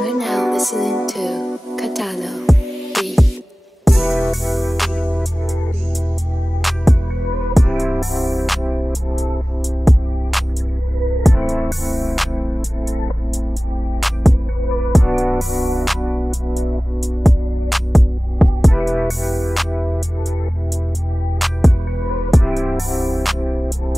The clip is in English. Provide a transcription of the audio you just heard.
for now.